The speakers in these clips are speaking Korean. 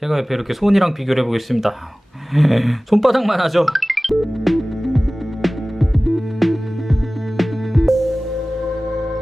제가 옆에 이렇게 손이랑 비교를 해보겠습니다. 손바닥만 하죠.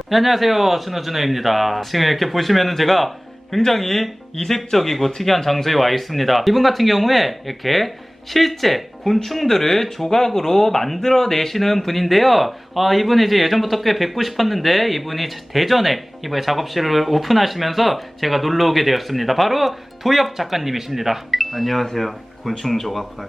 네, 안녕하세요. 준호준호입니다. 지금 이렇게 보시면은 제가 굉장히 이색적이고 특이한 장소에 와 있습니다. 이분 같은 경우에 이렇게 실제 곤충들을 조각으로 만들어내시는 분인데요. 아, 이분이 이제 예전부터 꽤 뵙고 싶었는데 이분이 대전에 이번에 작업실을 오픈하시면서 제가 놀러 오게 되었습니다. 바로 도엽 작가님이십니다. 안녕하세요. 곤충 조각가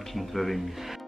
김도엽입니다.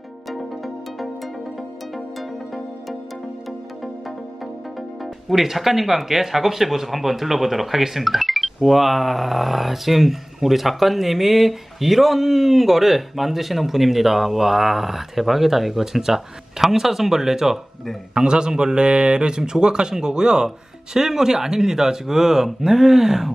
우리 작가님과 함께 작업실 모습 한번 둘러보도록 하겠습니다. 와, 지금 우리 작가님이 이런 거를 만드시는 분입니다. 와, 대박이다, 이거 진짜. 강사슴벌레죠? 네. 강사슴벌레를 지금 조각하신 거고요. 실물이 아닙니다, 지금. 네,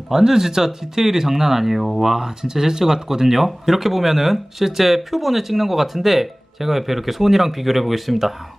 완전 진짜 디테일이 장난 아니에요. 와, 진짜 실제 같거든요. 이렇게 보면은 실제 표본을 찍는 것 같은데, 제가 옆에 이렇게 손이랑 비교를 해보겠습니다.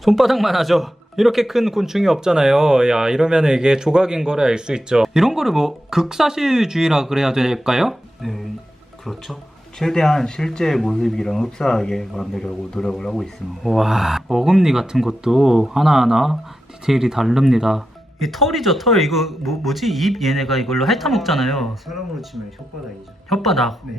손바닥만 하죠. 이렇게 큰 곤충이 없잖아요. 야, 이러면 이게 조각인 거를 알 수 있죠. 이런 거를 뭐 극사실주의라 그래야 될까요? 네. 그렇죠. 최대한 실제 모습이랑 흡사하게 만들려고 노력을 하고 있습니다. 와, 어금니 같은 것도 하나하나 디테일이 다릅니다. 이 털이죠, 털. 이거 뭐, 뭐지? 입 얘네가 이걸로 핥아 먹잖아요. 사람으로 치면 혓바닥이죠. 혓바닥. 네.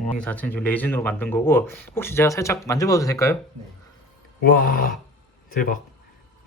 어, 이 자체는 지금 레진으로 만든 거고 혹시 제가 살짝 만져봐도 될까요? 네. 와 대박.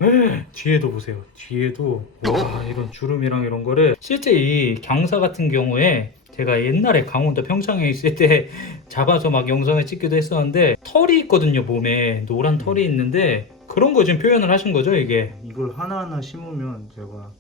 에, 뒤에도 보세요. 뒤에도 와 이런 주름이랑 이런 거를 실제 이 경사 같은 경우에 제가 옛날에 강원도 평창에 있을 때 잡아서 막 영상을 찍기도 했었는데 털이 있거든요 몸에. 노란 털이 있는데 그런 거 지금 표현을 하신 거죠 이게? 이걸 하나하나 심으면 제가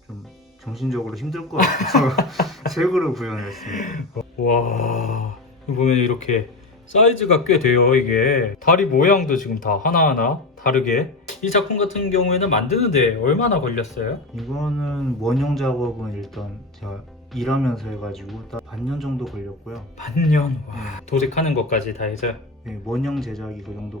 좀 정신적으로 힘들 것 같아서 색으로 구현을 했습니다. 와 보면 이렇게 사이즈가 꽤 돼요 이게. 다리 모양도 지금 다 하나하나 다르게 이 작품 같은 경우에는 만드는데 얼마나 걸렸어요? 이거는 원형 작업은 일단 제가 일하면서 해가지고 딱 반년 정도 걸렸고요. 반년 와 도색하는 것까지 다 해서 네, 원형 제작이 그 정도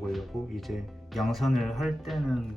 걸렸고 이제 양산을 할 때는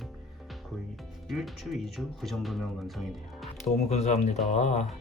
거의 1주, 2주 그 정도면 완성이 돼요. 너무 감사합니다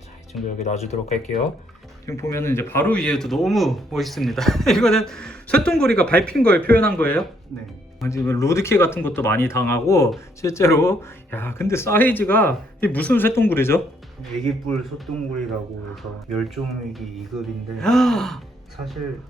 자, 이 친구 여기 놔주도록 할게요 지금 보면은 이제 바로 위에도 너무 멋있습니다 이거는 쇠똥구리가 밟힌 걸 표현한 거예요? 네. 지금 로드킬 같은 것도 많이 당하고 실제로 야 근데 사이즈가 이게 무슨 쇠똥구리죠? 애기뿔 소똥구리라고 해서 멸종위기 2급인데 야 사실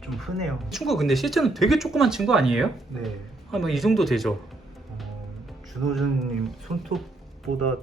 좀 흔해요. 친구가 근데 실제는 되게 조그만 친구 아니에요? 네. 아마 이 정도 되죠. 어, 준호준님 손톱보다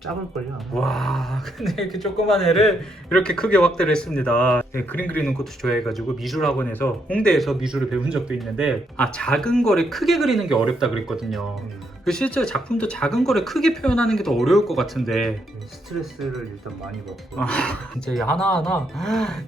작을걸요. 와, 근데 이렇게 조그만 애를 이렇게 크게 확대를 했습니다. 네, 그림 그리는 것도 좋아해가지고 미술학원에서 홍대에서 미술을 배운 적도 있는데 아 작은 거를 크게 그리는 게 어렵다 그랬거든요. 네. 그 실제 작품도 작은 거를 크게 표현하는 게 더 어려울 것 같은데 네, 스트레스를 일단 많이 받고 아. 진짜 이 하나하나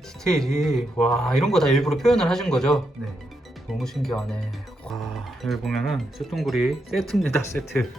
디테일이 와 이런 거 다 일부러 표현을 하신 거죠? 네. 너무 신기하네. 와 여기 보면은 소똥구리 세트입니다 세트.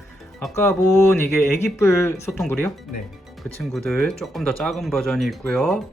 아까 본 이게 애기뿔 소똥구리요? 네. 그 친구들 조금 더 작은 버전이 있고요.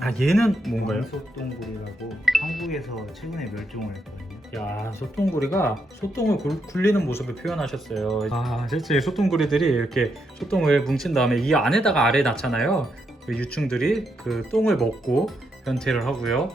아 얘는 뭔가요? 소똥구리라고 한국에서 최근에 멸종을 했거든요. 야 소똥구리가 소똥을 굴, 굴리는 모습을 표현하셨어요. 아 실제 소똥구리들이 이렇게 소똥을 뭉친 다음에 이 안에다가 아래 낳잖아요. 그 유충들이 그 똥을 먹고 변태를 하고요.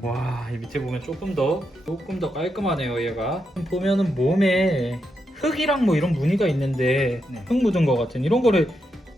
와, 이 밑에 보면 조금 더 조금 더 깔끔하네요, 얘가. 보면은 몸에 흙이랑 뭐 이런 무늬가 있는데 네. 흙 묻은 것 같은 이런 거를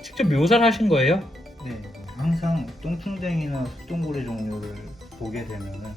직접 묘사를 하신 거예요? 네. 항상 똥풍뎅이나 소똥구리 종류를 보게 되면은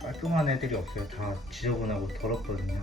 깔끔한 애들이 없어요. 다 지저분하고 더럽거든요.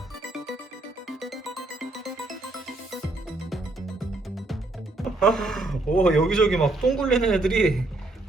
오 여기저기 막 똥 굴리는 애들이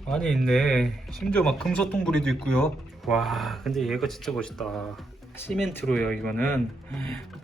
많이 있네 심지어 막 금소똥구리도 있고요 와 근데 얘가 진짜 멋있다 시멘트로요 이거는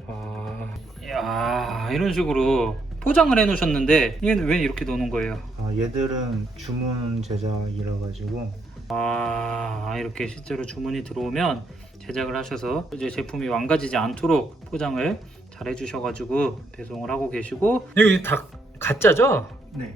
와 이야 이런 식으로 포장을 해 놓으셨는데 얘는 왜 이렇게 넣는 거예요 아, 얘들은 주문 제작이라 가지고 아 이렇게 실제로 주문이 들어오면 제작을 하셔서 이제 제품이 망가지지 않도록 포장을 잘 해주셔가지고 배송을 하고 계시고 이거 다 가짜죠? 네.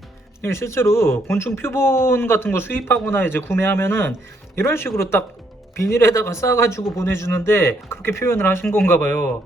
실제로 곤충 표본 같은 거 수입하거나 이제 구매하면은 이런 식으로 딱 비닐에다가 싸가지고 보내주는데 그렇게 표현을 하신 건가 봐요.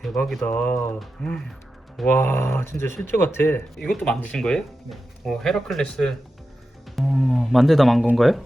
대박이다. 와 진짜 실제 같아. 이것도 만드신 거예요? 네. 오 헤라클레스. 어, 만들다 만 건가요?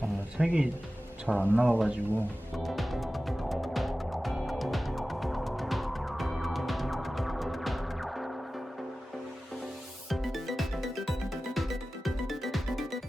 어, 색이 잘 안 나와가지고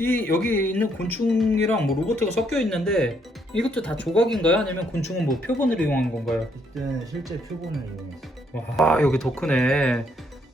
이 여기 있는 곤충이랑 뭐 로봇가 섞여 있는데 이것도 다 조각인가요? 아니면 곤충은 뭐 표본을 이용한 건가요? 그때는 실제 표본을 이용했어요. 와 여기 더 크네.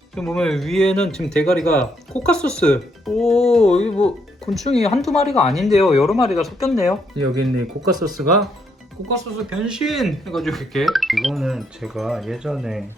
지금 보면 위에는 지금 대가리가 코카소스. 오 이거 뭐 곤충이 한두 마리가 아닌데요. 여러 마리가 섞였네요. 여기 있는 이 코카소스가 코카소스 변신 해가지고 이렇게 이거는 제가 예전에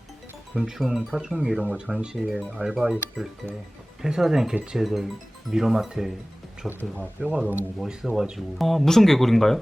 곤충 파충류 이런 거 전시에 알바했을 때 폐사된 개체들 미로마트에 줬다가 뼈가 너무 멋있어가지고 아 무슨 개구리인가요?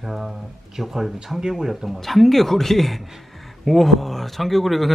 제가 기억하기로 참개구리였던 것 같아요. 참개구리. 우와 참개구리가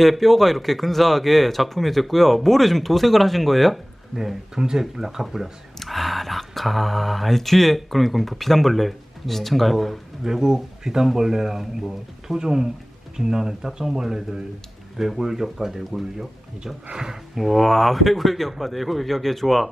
예, 뼈가 이렇게 근사하게 작품이 됐고요. 뭐를 좀 도색을 하신 거예요? 네, 금색 라카 뿌렸어요. 아 라카 이 뒤에 그럼 이건 뭐 비단벌레 네, 시체인가요? 뭐 외국 비단벌레랑 뭐 토종 빛나는 딱정벌레들 외골격과 내골격이죠. 와 외골격과 내골격의 조화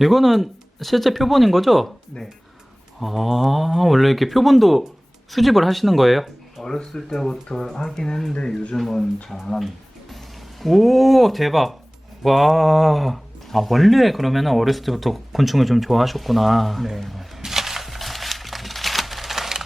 이거는 실제 표본인 거죠? 네. 아 원래 이렇게 표본도 수집을 하시는 거예요? 어렸을 때부터 하긴 했는데 요즘은 잘 안 합니다. 오 대박 와 아, 원래 그러면 어렸을 때부터 곤충을 좀 좋아하셨구나 네.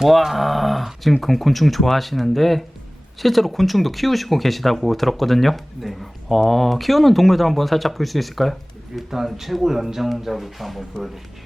와 지금 그럼 곤충 좋아하시는데 실제로 곤충도 키우시고 계시다고 들었거든요 네. 어, 키우는 동물들 한번 살짝 볼 수 있을까요? 일단 최고 연장자부터 한번 보여드릴게요.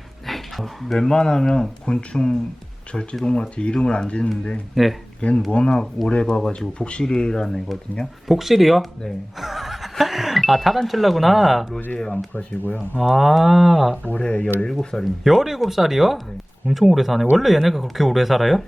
어, 웬만하면 곤충 절지동물한테 이름을 안 짓는데 네 얘는 워낙 오래 봐가지고 복실이라는 애거든요. 복실이요? 네. 아 타란툴라구나 로제 암컷이고요. 아 올해 17살입니다. 17살이요? 네. 엄청 오래 사네 원래 얘네가 그렇게 오래 살아요?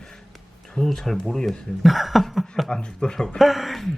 저도 잘 모르겠어요. 안 죽더라고요.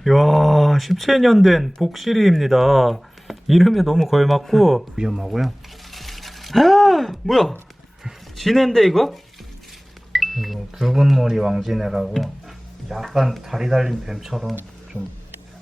이야 17년 된 복실이입니다 이름에 너무 걸맞고 위험하고요. 아 뭐야 지네인데 이거? 그리고 붉은 머리 왕지네라고 약간 다리 달린 뱀처럼 좀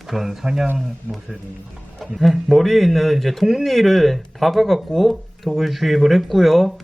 그런 사냥 모습이 네, 머리에 있는 이제 독리를 박아갖고 독을 주입을 했고요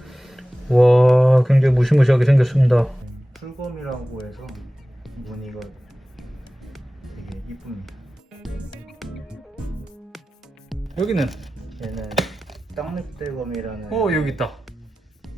와 굉장히 무시무시하게 생겼습니다 풀검이라고 해서 무늬가 되게 이쁩니다. 여기는 얘는 땅lep대검이라는 어 여기 있다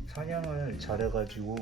사냥을 잘해가지고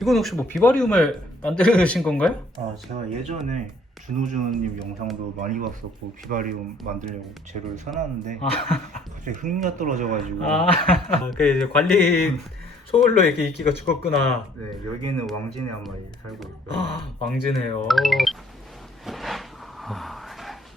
이건 혹시 뭐 비바리움을 만드신 건가요? 아 제가 예전에 준호준님 영상도 많이 봤었고 비바리움 만들려고 재료를 사놨는데 아. 갑자기 흥미가 떨어져가지고 아, 그 이제 관리 소홀로 이렇게 이끼가 죽었구나. 네 여기는 왕진에 한 마리 살고 있고요. 아, 왕지네요. 이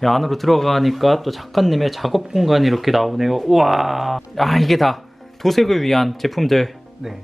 안으로 들어가니까 또 작가님의 작업 공간이 이렇게 나오네요. 우와, 아 이게 다 도색을 위한 제품들. 네.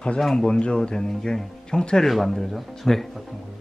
가장 먼저 되는 게 형태를 만들죠. 천 네. 같은 걸로.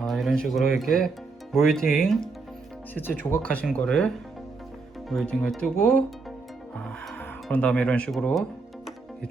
아 이런 식으로 이렇게 몰딩 실제 조각하신 거를 몰딩을 뜨고 아, 그런 다음에 이런 식으로 이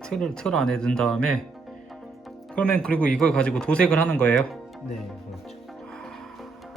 틀을 틀 안에 넣은 다음에 그러면 그리고 이걸 가지고 도색을 하는 거예요. 네, 그렇죠.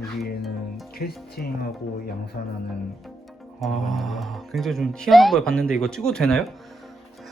여기에는 캐스팅하고 양산하는 아 굉장히 좀 희한한 걸 봤는데 이거 찍어도 되나요?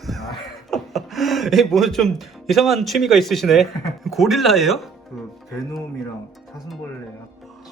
뭐좀 이상한 취미가 있으시네. 고릴라예요? 그 베놈이랑 사슴벌레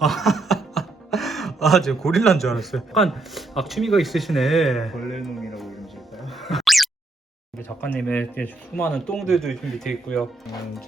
아, 저 고릴라인 줄 알았어요. 약간 악취미가 있으시네. 벌레놈이라고 이름? 우리 작가님의 이제 수많은 똥들도 준비되어 있고요.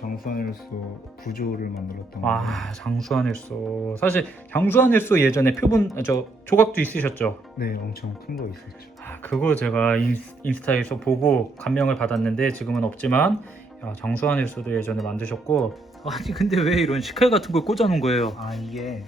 장수하늘소 구조를 만들었던 거예요. 아, 장수하늘소. 사실 장수하늘소 예전에 표본 아, 저 조각도 있으셨죠? 네, 엄청 큰 거 있었죠. 아, 그거 제가 인, 인스타에서 보고 감명을 받았는데 지금은 없지만 야, 장수하늘소도 예전에 만드셨고 아니 근데 왜 이런 식칼 같은 걸 꽂아놓은 거예요? 아 이게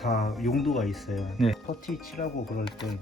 다 용도가 있어요. 네. 퍼티 칠하고 그럴 때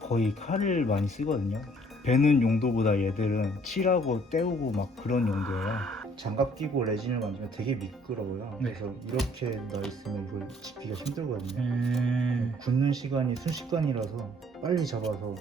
거의 칼을 많이 쓰거든요. 베는 용도보다 얘들은 칠하고 때우고 막 그런 용도예요. 장갑 끼고 레진을 만지면 되게 미끄러워요. 네. 그래서 이렇게 나 있으면 이걸 집기가 힘들거든요. 음... 굳는 시간이 순식간이라서 빨리 잡아서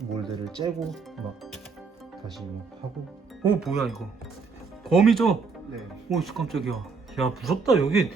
몰드를 째고 막 다시 뭐 하고 오 뭐야 이거? 거미죠? 네오 씨, 깜짝이야. 야 무섭다 여기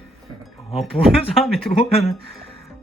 아 모르는 사람이 들어오면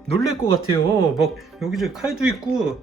놀랄 것 같아요 막 여기저기 칼도 있고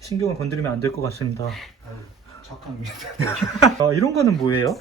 신경을 건드리면 안 될 것 같습니다 아유, 착합니다. 아 이런 거는 뭐예요?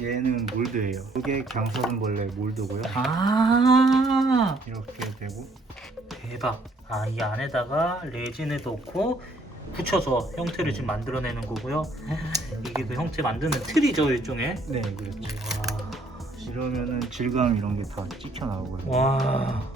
얘는 몰드예요. 이게 강사슴벌레 몰드고요. 아 이렇게 되고 대박 아 이 안에다가 레진을 넣고 붙여서 형태를 지금 만들어내는 거고요 이게 그 형태 만드는 틀이죠 일종의 네 그렇죠. 이러면은 질감 이런 게 다 찍혀 나오고요. 와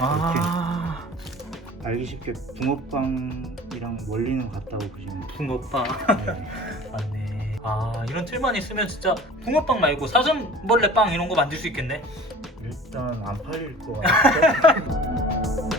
아, 알기 쉽게 붕어빵이랑 원리는 같다고 보시면 돼요. 붕어빵 네. 맞네. 아 이런 틀만 있으면 진짜 붕어빵 말고 사슴벌레 빵 이런 거 만들 수 있겠네. 일단 안 팔릴 것 같아요.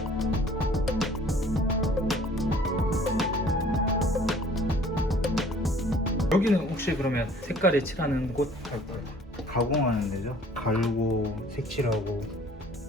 여기는 혹시 그러면 색깔에 칠하는 곳 할까요? 가공하는 데죠. 갈고 색칠하고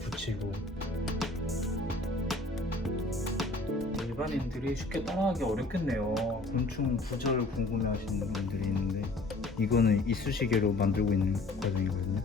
붙이고 일반인들이 쉽게 따라하기 어렵겠네요. 곤충 구조를 궁금해하시는 분들이 있는데 이거는 이쑤시개로 만들고 있는 과정이거든요.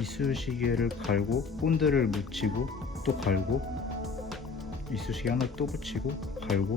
이쑤시개를 갈고 본드를 묻히고 또 갈고 이쑤시개 하나 또 붙이고 갈고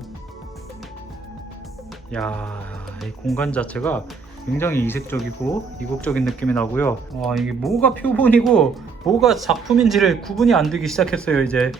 야, 이 공간 자체가 굉장히 이색적이고 이국적인 느낌이 나고요. 와, 이게 뭐가 표본이고 뭐가 작품인지를 구분이 안 되기 시작했어요. 이제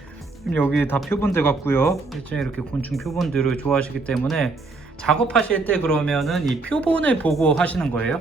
지금 여기 다 표본들 같고요. 이제 이렇게 곤충 표본들을 좋아하시기 때문에 작업하실 때 그러면은 이 표본을 보고 하시는 거예요?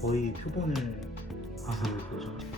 거의 표본을 아.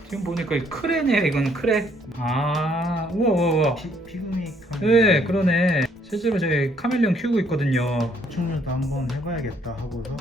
지금 보니까 이 크레네요. 이건 크레. 아, 우와, 우와, 우와. 피, 피그믹 네, 그러네. 실제로 제 카멜레온 키우고 있거든요. 충전도 한번 해봐야겠다 하고서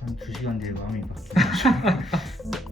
한 2시간 뒤에 마음이 바뀌었죠.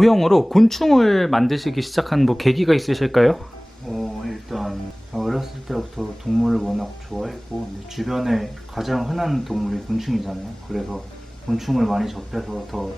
모형으로 곤충을 만드시기 시작한 뭐 계기가 있으실까요? 어 일단 어렸을 때부터 동물을 워낙 좋아했고 주변에 가장 흔한 동물이 곤충이잖아요. 그래서 곤충을 많이 접해서 더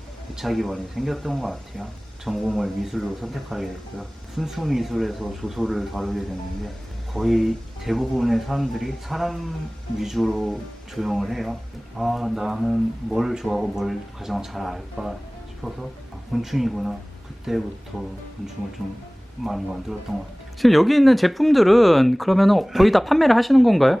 애착이 많이 생겼던 것 같아요. 전공을 미술로 선택하게 됐고요. 순수 미술에서 조소를 다루게 됐는데 거의 대부분의 사람들이 사람 위주로 조형을 해요. 아 나는 뭘 좋아하고 뭘 가장 잘 알까 싶어서 아, 곤충이구나. 그때부터 곤충을 좀 많이 만들었던 것 같아요. 지금 여기 있는 제품들은 그러면 거의 다 판매를 하시는 건가요?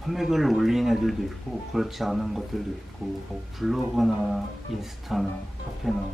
판매글을 올리는 애들도 있고 그렇지 않은 것들도 있고 뭐 블로그나 인스타나 카페나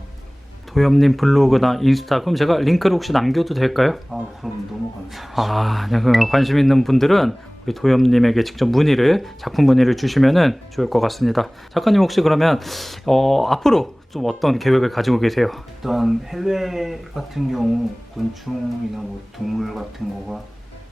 도엽님 블로그나 인스타 그럼 제가 링크를 혹시 남겨도 될까요? 아 그럼 너무 감사합니다. 아, 네, 그럼 관심 있는 분들은 우리 도엽님에게 직접 문의를 작품 문의를 주시면은 좋을 것 같습니다. 작가님 혹시 그러면 어, 앞으로 좀 어떤 계획을 가지고 계세요? 일단 해외 같은 경우 곤충이나 뭐 동물 같은 거가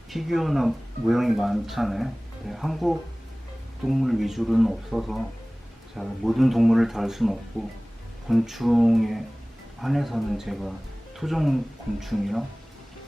피규어나 모형이 많잖아요. 네, 한국 동물 위주로는 없어서 제가 모든 동물을 다룰 수는 없고 곤충에 한해서는 제가 토종 곤충이랑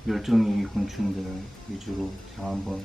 멸종위기 곤충들을 위주로 제가 한번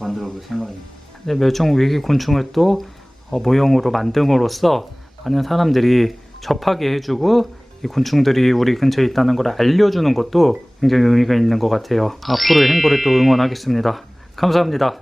만들어 볼 생각입니다. 네, 멸종 위기 곤충을 또 어, 모형으로 만듦으로써 많은 사람들이 접하게 해주고 이 곤충들이 우리 근처에 있다는 걸 알려주는 것도 굉장히 의미가 있는 것 같아요. 앞으로의 행보를 또 응원하겠습니다. 감사합니다.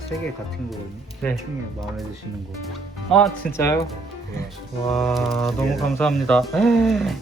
세개 같은 거거든요. 네. 중에 마음에 드시는 거. 아 진짜요? 네. 와 너무 감사합니다.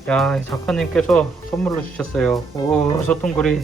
야이 작가님께서 선물로 주셨어요. 오 저통구리